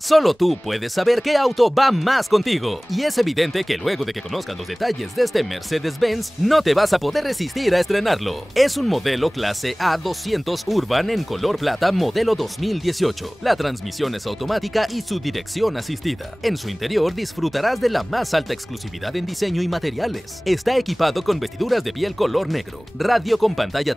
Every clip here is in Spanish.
Solo tú puedes saber qué auto va más contigo. Y es evidente que luego de que conozcas los detalles de este Mercedes-Benz, no te vas a poder resistir a estrenarlo. Es un modelo clase A200 Urban en color plata modelo 2018. La transmisión es automática y su dirección asistida. En su interior disfrutarás de la más alta exclusividad en diseño y materiales. Está equipado con vestiduras de piel color negro, radio con pantalla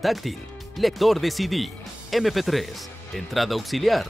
táctil, lector de CD, MP3, entrada auxiliar,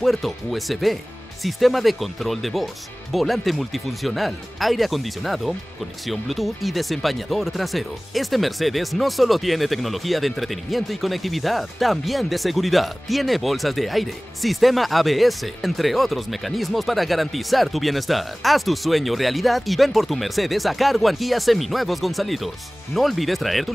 puerto USB, sistema de control de voz, volante multifuncional, aire acondicionado, conexión Bluetooth y desempañador trasero. Este Mercedes no solo tiene tecnología de entretenimiento y conectividad, también de seguridad. Tiene bolsas de aire, sistema ABS, entre otros mecanismos para garantizar tu bienestar. Haz tu sueño realidad y ven por tu Mercedes a Carguan Kia Seminuevos Gonzalitos. No olvides traer tu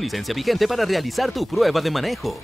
licencia vigente para realizar tu prueba de manejo.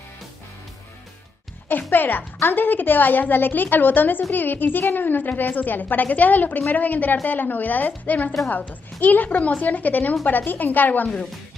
Espera, antes de que te vayas, dale click al botón de suscribir y síguenos en nuestras redes sociales para que seas de los primeros en enterarte de las novedades de nuestros autos y las promociones que tenemos para ti en Car One Group.